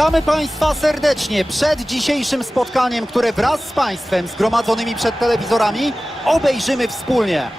Witamy Państwa serdecznie przed dzisiejszym spotkaniem, które wraz z Państwem zgromadzonymi przed telewizorami obejrzymy wspólnie.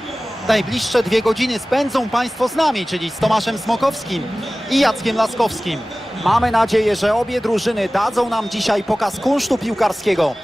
Najbliższe dwie godziny spędzą Państwo z nami, czyli z Tomaszem Smokowskim i Jackiem Laskowskim. Mamy nadzieję, że obie drużyny dadzą nam dzisiaj pokaz kunsztu piłkarskiego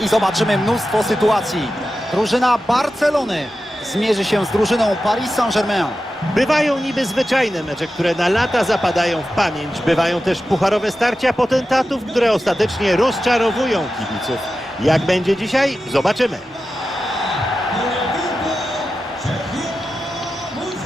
i zobaczymy mnóstwo sytuacji. Drużyna Barcelony zmierzy się z drużyną Paris Saint-Germain. Bywają niby zwyczajne mecze, które na lata zapadają w pamięć. Bywają też pucharowe starcia potentatów, które ostatecznie rozczarowują kibiców. Jak będzie dzisiaj? Zobaczymy.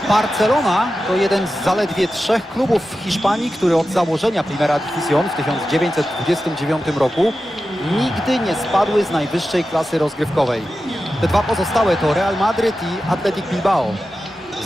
Barcelona to jeden z zaledwie trzech klubów w Hiszpanii, który od założenia Primera División w 1929 roku nigdy nie spadły z najwyższej klasy rozgrywkowej. Te dwa pozostałe to Real Madryt i Athletic Bilbao.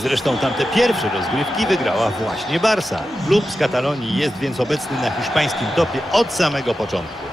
Zresztą tamte pierwsze rozgrywki wygrała właśnie Barsa. Klub z Katalonii jest więc obecny na hiszpańskim topie od samego początku.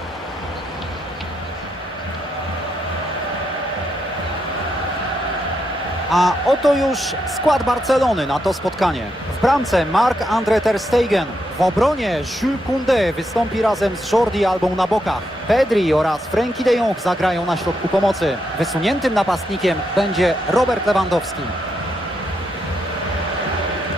A oto już skład Barcelony na to spotkanie. W bramce Marc-André Ter Stegen. W obronie Jules Koundé wystąpi razem z Jordi Albą na bokach. Pedri oraz Frenkie de Jong zagrają na środku pomocy. Wysuniętym napastnikiem będzie Robert Lewandowski.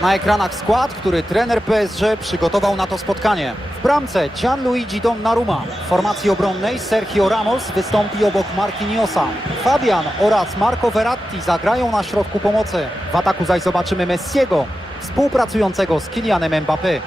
Na ekranach skład, który trener PSG przygotował na to spotkanie. W bramce Gianluigi Donnarumma. W formacji obronnej Sergio Ramos wystąpi obok Marquinhosa. Fabian oraz Marco Verratti zagrają na środku pomocy. W ataku zaś zobaczymy Messiego, współpracującego z Kylianem Mbappé.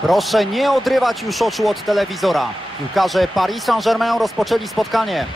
Proszę nie odrywać już oczu od telewizora. Piłkarze Paris Saint-Germain rozpoczęli spotkanie.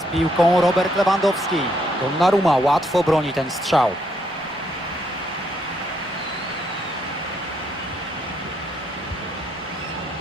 Z piłką Robert Lewandowski. Donnarumma łatwo broni ten strzał.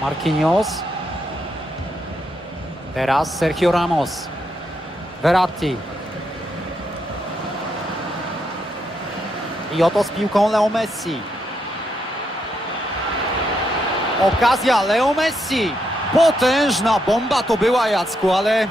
Marquinhos. Teraz Sergio Ramos. Verratti. I oto z piłką Leo Messi. Okazja Leo Messi. Potężna bomba to była Jacku, ale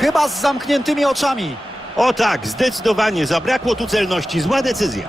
chyba z zamkniętymi oczami. O tak, zdecydowanie zabrakło tu celności. Zła decyzja.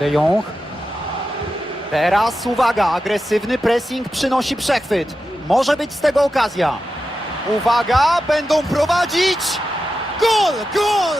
De Jong. Teraz uwaga, agresywny pressing przynosi przechwyt. Może być z tego okazja. Uwaga, będą prowadzić. Gol, gol!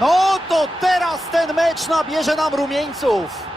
No to teraz ten mecz nabierze nam rumieńców.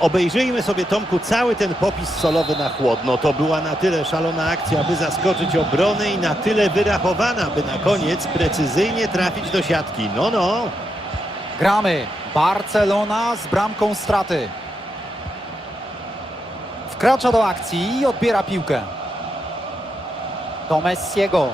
Obejrzyjmy sobie, Tomku, cały ten popis solowy na chłodno. To była na tyle szalona akcja, by zaskoczyć obronę i na tyle wyrachowana, by na koniec precyzyjnie trafić do siatki. No, no. Gramy. Barcelona z bramką straty. Wkracza do akcji i odbiera piłkę. Do Messiego.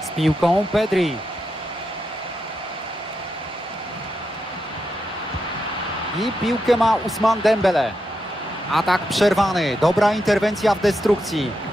Z piłką Pedri. I piłkę ma Usman Dembele. Atak przerwany. Dobra interwencja w destrukcji.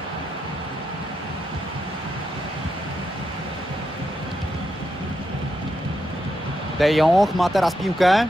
De Jong ma teraz piłkę.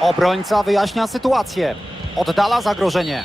Obrońca wyjaśnia sytuację. Oddala zagrożenie.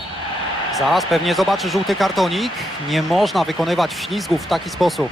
Zaraz pewnie zobaczy żółty kartonik. Nie można wykonywać ślizgów w taki sposób.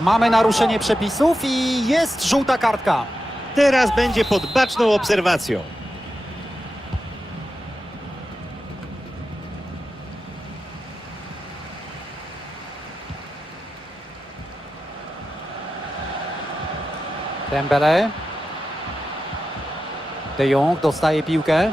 Mamy naruszenie przepisów i jest żółta kartka. Teraz będzie pod baczną obserwacją. Dembele. De Jong dostaje piłkę.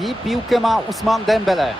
I piłkę ma Usman Dembele.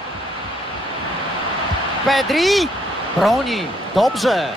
Pedri broni. Dobrze.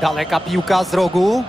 Daleka piłka z rogu.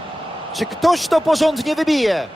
Czy ktoś to porządnie wybije?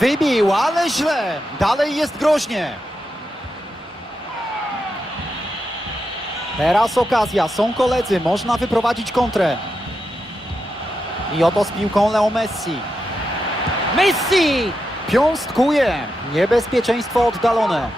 Wybił, ale źle. Dalej jest groźnie. Teraz okazja, są koledzy, można wyprowadzić kontrę. I oto z piłką Leo Messi. Messi! Piąstkuje. Niebezpieczeństwo oddalone.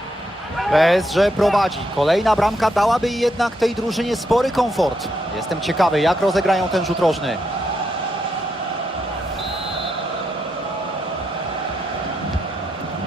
PSG prowadzi. Kolejna bramka dałaby jednak tej drużynie spory komfort. Jestem ciekawy, jak rozegrają ten rzut rożny.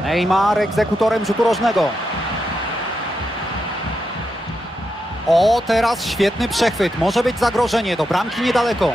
Neymar egzekutorem rzutu rożnego. O, teraz świetny przechwyt. Może być zagrożenie. Do bramki niedaleko.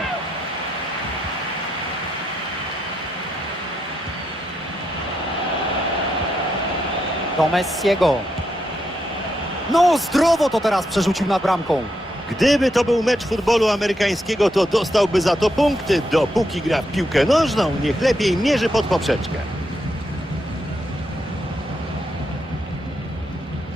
Do Messiego. No, zdrowo to teraz przerzucił nad bramką. Gdyby to był mecz futbolu amerykańskiego, to dostałby za to punkty. Dopóki gra w piłkę nożną, niech lepiej mierzy pod poprzeczkę.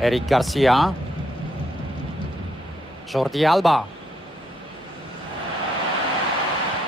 Eric Garcia. Jordi Alba.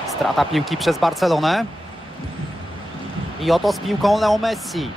Strata piłki przez Barcelonę. I oto z piłką Leo Messi.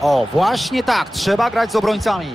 O, właśnie tak, trzeba grać z obrońcami.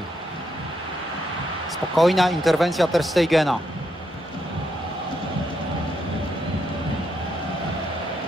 Spokojna interwencja Ter Stegena.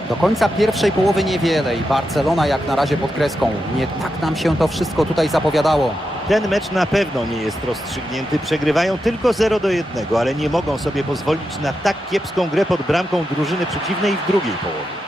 Do końca pierwszej połowy niewiele i Barcelona jak na razie pod kreską. Nie tak nam się to wszystko tutaj zapowiadało. Ten mecz na pewno nie jest rozstrzygnięty. Przegrywają tylko 0 do 1, ale nie mogą sobie pozwolić na tak kiepską grę pod bramką drużyny przeciwnej w drugiej połowie.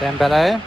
Dembele.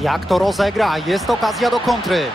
Jak to rozegra? Jest okazja do kontry.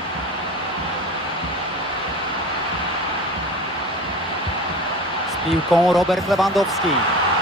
Piłką Robert Lewandowski.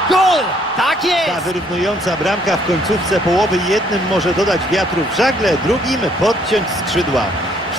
Gol! Tak Ta jest! wyrównująca bramka w końcówce połowy jednym może dodać wiatru w żagle, drugim podciąć skrzydła.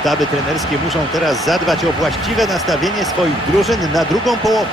Sztaby trenerskie muszą teraz zadbać o właściwe nastawienie swoich drużyn na drugą połowę.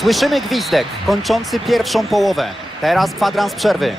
Słyszymy gwizdek kończący pierwszą połowę. Teraz kwadrans przerwy.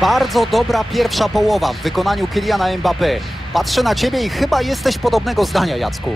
Bardzo dobra pierwsza połowa w wykonaniu Kyliana Mbappé. Patrzę na ciebie i chyba jesteś podobnego zdania, Jacku.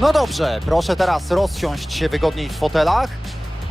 No dobrze, proszę teraz rozsiąść się wygodniej w fotelach.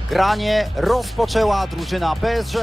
Granie rozpoczęła drużyna PSG.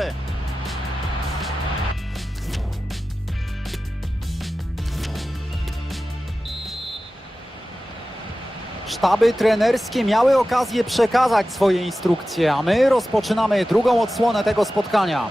Sztaby trenerskie miały okazję przekazać swoje instrukcje, a my rozpoczynamy drugą odsłonę tego spotkania.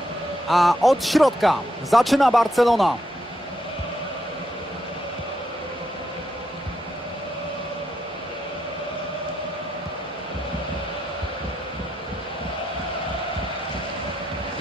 A od środka zaczyna Barcelona.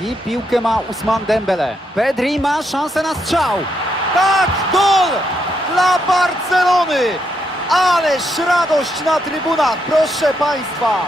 I piłkę ma Usman Dembele. Pedri ma szansę na strzał. Tak, gol dla Barcelony! Ależ radość na trybunach, proszę Państwa!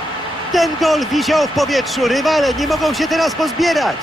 Ten gol wisiał w powietrzu, rywale nie mogą się teraz pozbierać.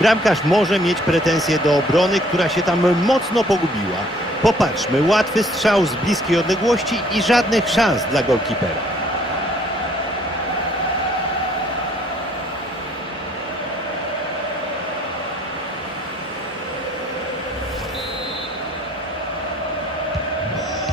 Bramkarz może mieć pretensje do obrony, która się tam mocno pogubiła. Popatrzmy, łatwy strzał z bliskiej odległości i żadnych szans dla golkipera.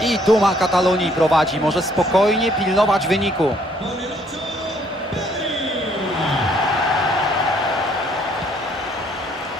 I Duma Katalonii prowadzi, może spokojnie pilnować wyniku.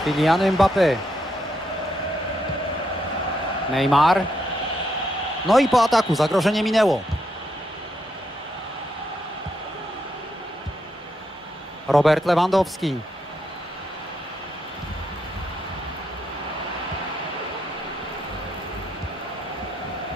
Kylian Mbappé. Neymar. No i po ataku zagrożenie minęło. Robert Lewandowski.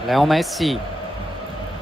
Leo Messi.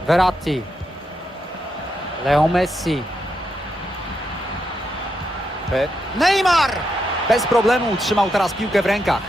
Verratti. Leo Messi. Pe- Neymar! Bez problemu utrzymał teraz piłkę w rękach.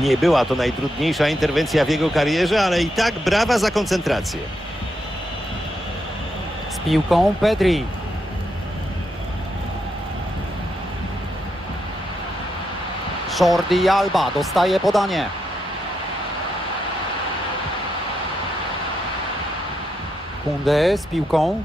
Nie była to najtrudniejsza interwencja w jego karierze, ale i tak brawa za koncentrację. Z piłką Pedri. Jordi Alba dostaje podanie. Kunde z piłką.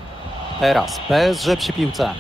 Teraz PSG przy piłce.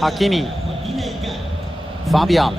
Hakimi. Fabian.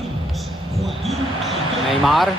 Neymar.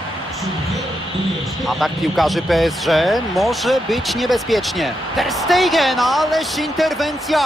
Atak piłkarzy PSG może być niebezpiecznie. Ter Stegen, ależ interwencja!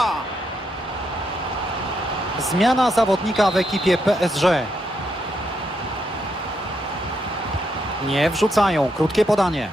Zmiana zawodnika w ekipie PSG. Nie wrzucają, krótkie podanie.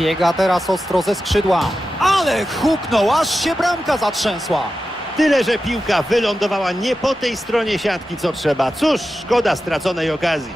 Zbiega teraz ostro ze skrzydła. Ale huknął, aż się bramka zatrzęsła. Tyle, że piłka wylądowała nie po tej stronie siatki, co trzeba. Cóż, szkoda straconej okazji.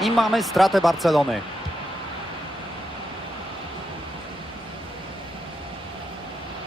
I mamy stratę Barcelony.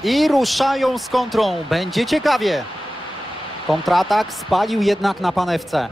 I ruszają z kontrą. Będzie ciekawie. Kontratak spalił jednak na panewce.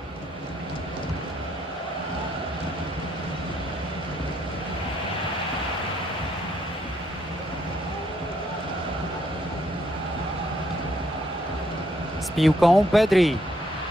Z piłką Pedri.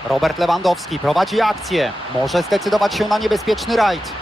Robert Lewandowski prowadzi akcję. Może zdecydować się na niebezpieczny rajd.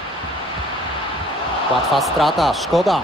Łatwa strata, szkoda.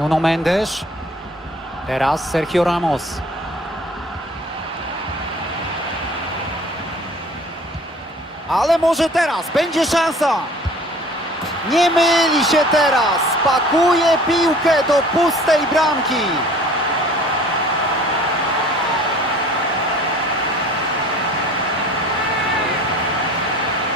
Nuno Mendes. Teraz Sergio Ramos. Ale może teraz będzie szansa. Nie myli się teraz. Pakuje piłkę do pustej bramki.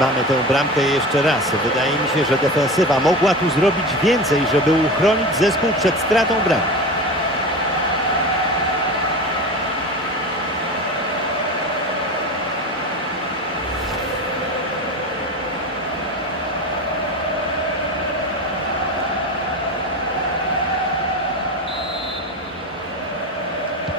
Mamy tę bramkę jeszcze raz. Wydaje mi się, że defensywa mogła tu zrobić więcej, żeby uchronić zespół przed stratą bramki.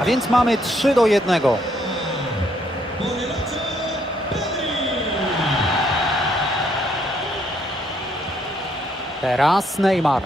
A więc mamy 3 do 1. Teraz Neymar.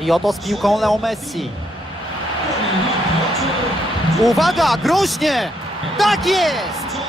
I oto z piłką Leo Messi. Uwaga, groźnie! Tak jest!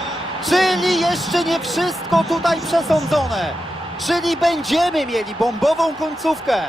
Czyli jeszcze nie wszystko tutaj przesądzone. Czyli będziemy mieli bombową końcówkę.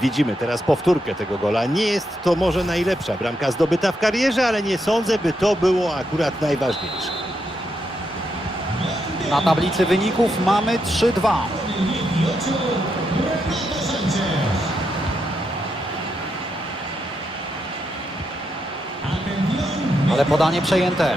Widzimy teraz powtórkę tego gola. Nie jest to może najlepsza bramka zdobyta w karierze, ale nie sądzę, by to było akurat najważniejsze. Na tablicy wyników mamy 3-2. Ale podanie przejęte.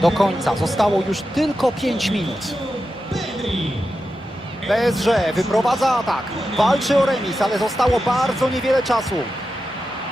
Do końca zostało już tylko 5 minut. PSG wyprowadza atak. Walczy o remis, ale zostało bardzo niewiele czasu.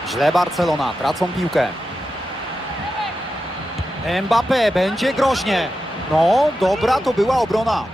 Źle Barcelona, tracą piłkę. Mbappé będzie groźnie. No, dobra to była obrona.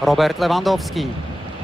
Robert Lewandowski.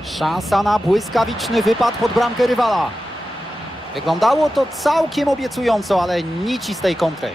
Szansa na błyskawiczny wypad pod bramkę rywala. Wyglądało to całkiem obiecująco, ale nici z tej kontry.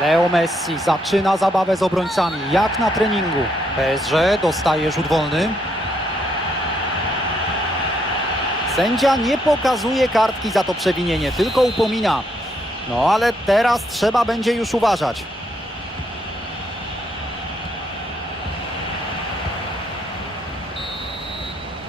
Leo Messi zaczyna zabawę z obrońcami, jak na treningu. PSG dostaje rzut wolny. Sędzia nie pokazuje kartki za to przewinienie, tylko upomina. No ale teraz trzeba będzie już uważać.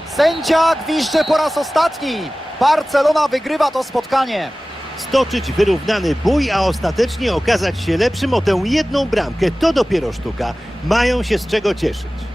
Sędzia gwizdże po raz ostatni. Barcelona wygrywa to spotkanie. Stoczyć wyrównany bój, a ostatecznie okazać się lepszym o tę jedną bramkę, to dopiero sztuka. Mają się z czego cieszyć.